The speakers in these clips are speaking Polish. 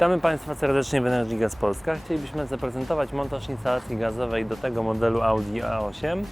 Witamy Państwa serdecznie w Energy Gas Polska. Chcielibyśmy zaprezentować montaż instalacji gazowej do tego modelu Audi A8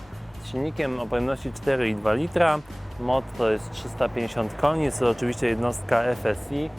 z silnikiem o pojemności 4,2 litra. Mod to jest 350 koni, jest to oczywiście jednostka FSI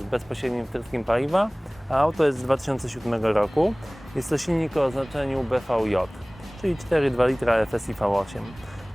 z bezpośrednim wtryskiem paliwa, a auto jest z 2007 roku. Jest to silnik o oznaczeniu BVJ, czyli 4,2 litra FSI V8.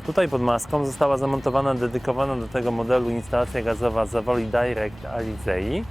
Tutaj pod maską została zamontowana dedykowana do tego modelu instalacja gazowa Zavoli Direct Alizei.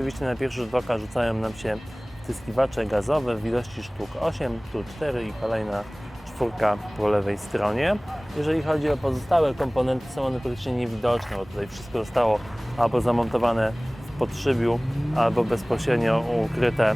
Oczywiście na pierwszy rzut oka rzucają nam się wtyskiwacze gazowe w ilości sztuk 8, tu 4 i kolejna czwórka po lewej stronie. Jeżeli chodzi o pozostałe komponenty, są one praktycznie niewidoczne, bo tutaj wszystko zostało albo zamontowane w podszybiu, albo bezpośrednio ukryte e,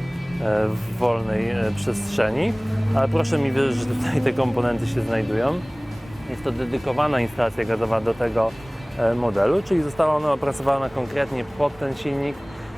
w wolnej e, przestrzeni. Ale proszę mi wierzyć, że tutaj te komponenty się znajdują. Jest to dedykowana instalacja gazowa do tego e, modelu, czyli została ona opracowana konkretnie pod ten silnik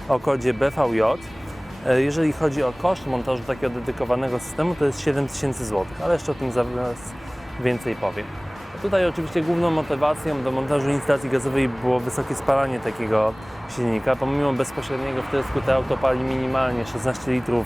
o kodzie BVJ. E, Jeżeli chodzi o koszt montażu takiego dedykowanego systemu, to jest 7000 zł, ale jeszcze o tym zaraz więcej powiem. Tutaj oczywiście główną motywacją do montażu instalacji gazowej było wysokie spalanie takiego silnika. Pomimo bezpośredniego wtrysku to auto pali minimalnie 16 litrów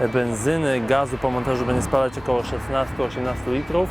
e, benzyny, gazu po montażu będzie spalać około 16-18 litrów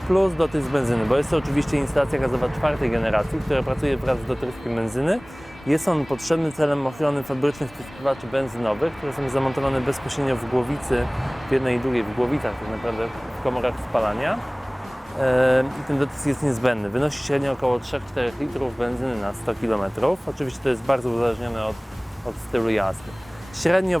plus dotyk z benzyny, bo jest to oczywiście instalacja gazowa czwartej generacji, która pracuje wraz z dotryskiem benzyny. Jest on potrzebny celem ochrony fabrycznych wtryskiwaczy benzynowych, które są zamontowane bezpośrednio w głowicy, w jednej i drugiej, w głowicach tak naprawdę, w komorach spalania. Ehm, I ten dotysk jest niezbędny. Wynosi średnio około 3-4 litrów benzyny na 100 km. Oczywiście to jest bardzo uzależnione od, od stylu jazdy. Średnio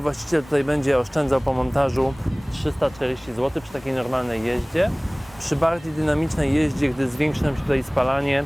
właściciel tutaj będzie oszczędzał po montażu 340 zł przy takiej normalnej jeździe. Przy bardziej dynamicznej jeździe, gdy zwiększy nam się tutaj spalanie,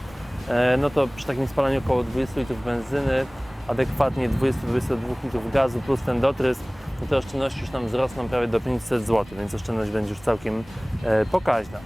e, no to przy takim spalaniu około 20 litrów benzyny, adekwatnie 20-22 litrów gazu plus ten dotrysk, no te oszczędności już nam wzrosną prawie do 500 zł, więc oszczędność będzie już całkiem e, pokaźna.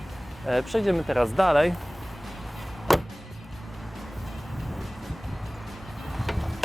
E, Przejdziemy teraz dalej.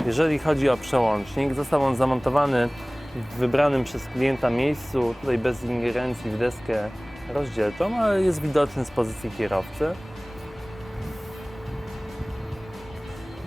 Jeżeli chodzi o przełącznik, został on zamontowany w wybranym przez klienta miejscu, tutaj bez ingerencji w deskę rozdzielczą, ale jest widoczny z pozycji kierowcy.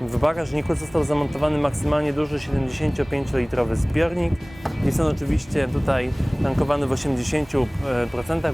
W bagażniku został zamontowany maksymalnie duży 75-litrowy zbiornik. Jest on oczywiście tutaj tankowany w 80%,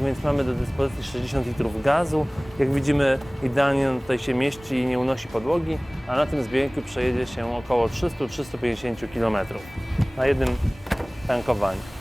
więc mamy do dyspozycji 60 litrów gazu. Jak widzimy, idealnie on tutaj się mieści i nie unosi podłogi, a na tym zbiorniku przejedzie się około 300-350 km na jednym tankowaniu.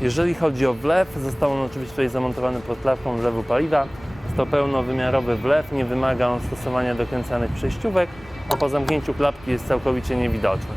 Jeżeli chodzi o wlew, został on oczywiście tutaj zamontowany pod klapką wlewu paliwa. Jest to pełnowymiarowy wlew, nie wymaga on stosowania dokręcanych przejściówek, a po zamknięciu klapki jest całkowicie niewidoczny.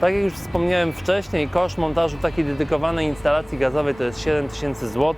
Tak jak już wspomniałem wcześniej, koszt montażu takiej dedykowanej instalacji gazowej to jest 7000 zł.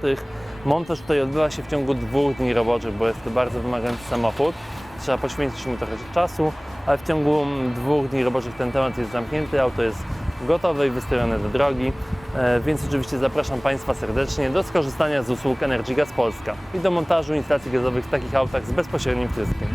Montaż tutaj odbywa się w ciągu dwóch dni roboczych, bo jest to bardzo wymagający samochód. Trzeba poświęcić mu trochę czasu, ale w ciągu dwóch dni roboczych ten temat jest zamknięty, auto jest gotowe i wystawione do drogi. E, Więc oczywiście zapraszam Państwa serdecznie do skorzystania z usług Energy Gas Polska i do montażu instalacji gazowych w takich autach z bezpośrednim wtryskiem.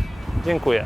Dziękuję.